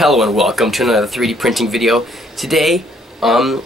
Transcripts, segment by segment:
Hello and welcome to another 3D printing video. Today, um,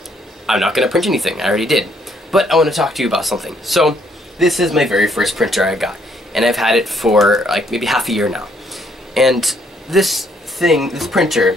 I'm not going to print anything, I already did. But I want to talk to you about something. So, this is my very first printer I got. And I've had it for like maybe half a year now. And this thing, this printer,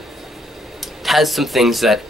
has some things that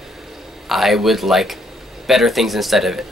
I would like better things instead of it.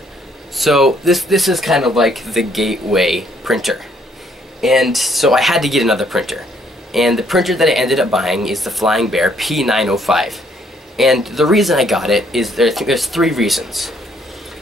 So this this is kind of like the gateway printer. And so I had to get another printer. And the printer that I ended up buying is the Flying Bear P905. And the reason I got it is there, there's three reasons.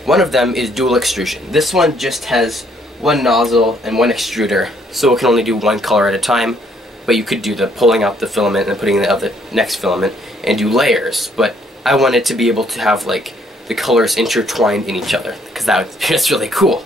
One of them is dual extrusion. This one just has one nozzle and one extruder, so it can only do one color at a time. But you could do the pulling out the filament and putting in the other next filament and do layers. But I wanted to be able to have like the colors intertwined in each other because that was just really cool.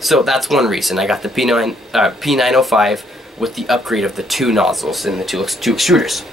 So that's one reason I got the P9 uh, P905 with the upgrade of the two nozzles and the two, two extruders.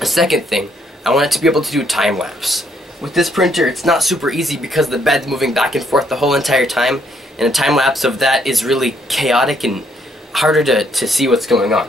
The second thing, I wanted to be able to do time lapse. With this printer, it's not super easy because the bed's moving back and forth the whole entire time, and a time lapse of that is really chaotic and harder to, to see what's going on.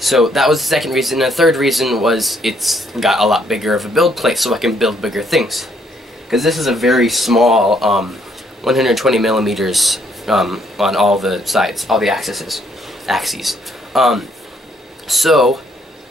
So that was the second reason. And the third reason was it's got a lot bigger of a build plate so I can build bigger things. Because this is a very small um, 120 millimeters um, on all the sides, all the axes. Axes. Um, so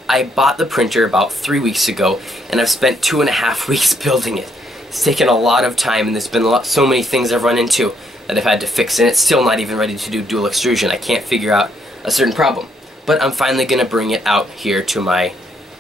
I bought the printer about three weeks ago and I've spent two and a half weeks building it. It's taken a lot of time and there's been lot, so many things I've run into that I've had to fix and it's still not even ready to do dual extrusion. I can't figure out a certain problem. But I'm finally going to bring it out here to my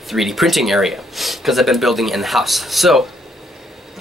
3D printing area because I've been building in the house. So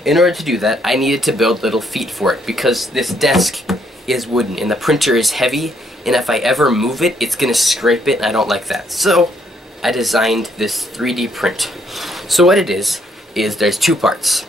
in order to do that, I needed to build little feet for it because this desk is wooden and the printer is heavy and if I ever move it, it's going to scrape it and I don't like that. So I designed this 3D print. So what it is, is there's two parts.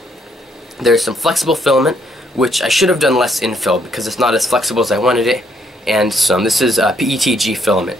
There's some flexible filament, which I should have done less infill because it's not as flexible as I wanted it, and some, this is uh, PETG filament.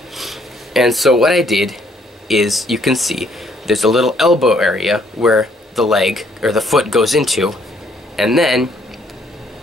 And so what I did is, you can see, there's a little elbow area where the leg, or the foot goes into, and then,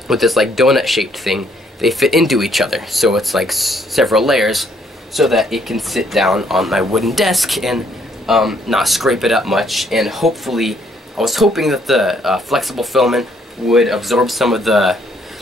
with this like donut shaped thing, they fit into each other. So it's like several layers so that it can sit down on my wooden desk and um, not scrape it up much. And hopefully, I was hoping that the uh, flexible filament would absorb some of the,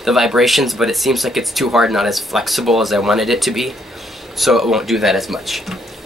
the vibrations, but it seems like it's too hard, not as flexible as I wanted it to be. So it won't do that as much.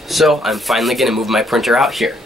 So I'm finally going to move my printer out here.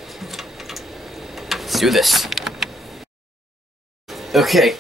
Let's do this. Okay,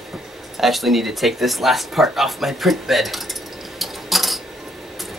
I actually need to take this last part off my print bed.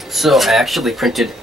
So I actually printed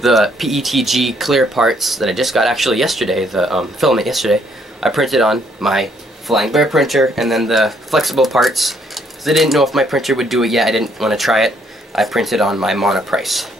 the PETG clear parts that I just got actually yesterday, the um, filament yesterday. I printed on my Flying Bear printer and then the flexible parts. Because I didn't know if my printer would do it yet, I didn't want to try it. I printed on my Monoprice.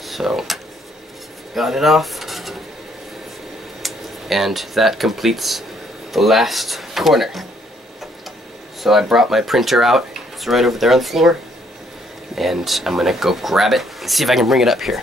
So, got it off. And that completes the last corner. So I brought my printer out. It's right over there on the floor. And I'm going to go grab it and see if I can bring it up here.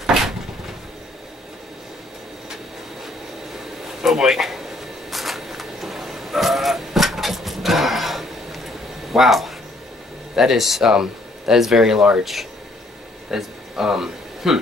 Oh boy. Uh, wow. That is, um, that is very large. That is, um, hmm.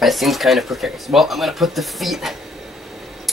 That seems kind of precarious. Well, I'm going to put the feet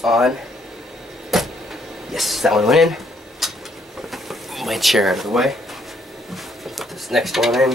on. Yes, that one went in my chair out of the way. Put this next one in.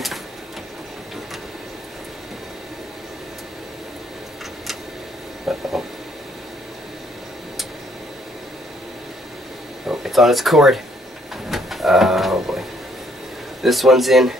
Uh oh. Oh, it's on its cord. Oh boy. This one's in.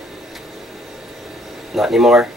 Not anymore.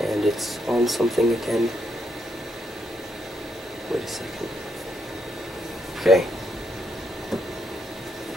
And it's on something again. Wait a second. Okay.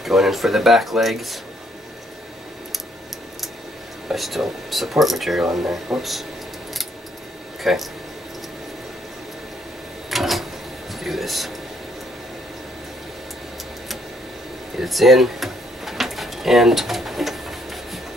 Going in for the back legs. I still support material in there. Whoops. Okay. Let's do this. It's in. And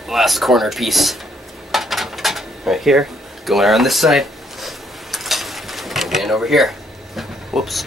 last corner piece right here. Going around this side. And over here. Whoops.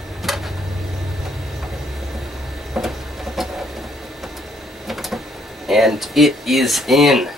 And it is in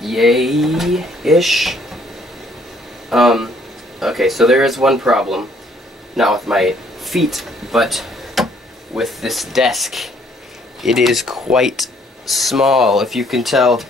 yay-ish. Um, Okay, so there is one problem. Not with my feet, but with this desk. It is quite small. If you can tell,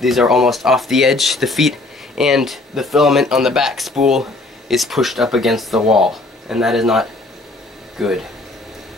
these are almost off the edge, the feet, and the filament on the back spool is pushed up against the wall. And that is not good.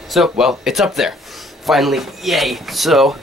So, well, it's up there. Finally, yay. So,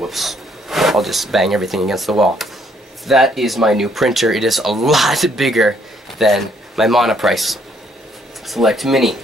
whoops. I'll just bang everything against the wall. That is my new printer. It is a lot bigger than my Monoprice Select Mini.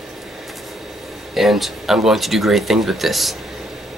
And I'm going to do great things with this.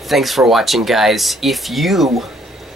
Thanks for watching, guys. If you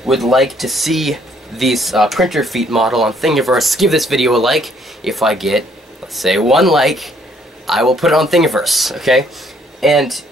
would like to see these uh, printer feet model on Thingiverse, give this video a like. If I get, let's say, one like, I will put it on Thingiverse, okay? And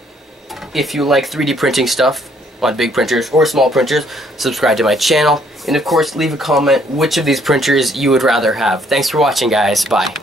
if you like 3D printing stuff on big printers or small printers, subscribe to my channel. And of course, leave a comment which of these printers you would rather have. Thanks for watching, guys. Bye.